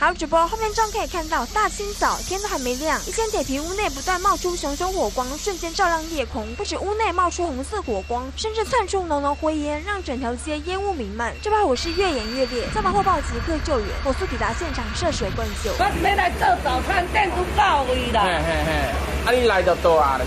好，主播，后面中可以看到，大清早天都还没亮，一间铁皮屋内不断冒出熊熊火光，瞬间照亮夜空。不止屋内冒出红色火光，甚至窜出浓浓灰烟，让整条街烟雾弥漫。这把火势越演越烈，消防火报即刻救援，火速抵达现场涉水灌救。来做早餐，店都到位啦。嘿嘿嘿，啊，你来就多啊。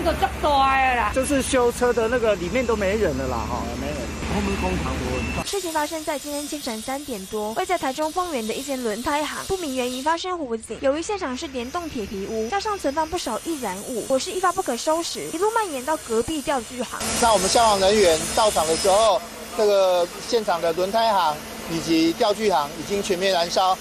哎，就足大的啦。就是修车的那个里面都没人了啦，哈，没人。后门工厂多。事情发生在今天清晨三点多，位在台中丰原的一间轮胎行，不明原因发生火警。由于现场是联动铁皮屋，加上存放不少易燃物，火势一发不可收拾，一路蔓延到隔壁钓具行。那我们消防人。员到场的时候，这个现场的轮胎行以及钓具行已经全面燃烧。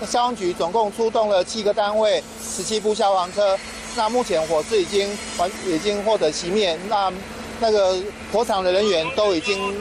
那消防局总共出动了七个单位，十七部消防车。那目前火势已经完，已经获得熄灭。那那个火场的人员都已经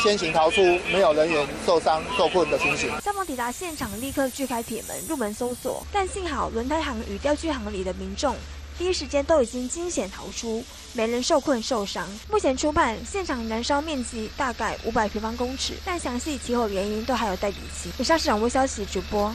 先行逃出，没有人员受伤受困的情形。消防抵达现场，立刻锯开铁门入门搜索，但幸好轮胎行与钓具行里的民众第一时间都已经惊险逃出，没人受困受伤。目前初判现场燃烧面积大概五百平方公尺，但详细起火原因都还有待比期。以上是掌握消息主播。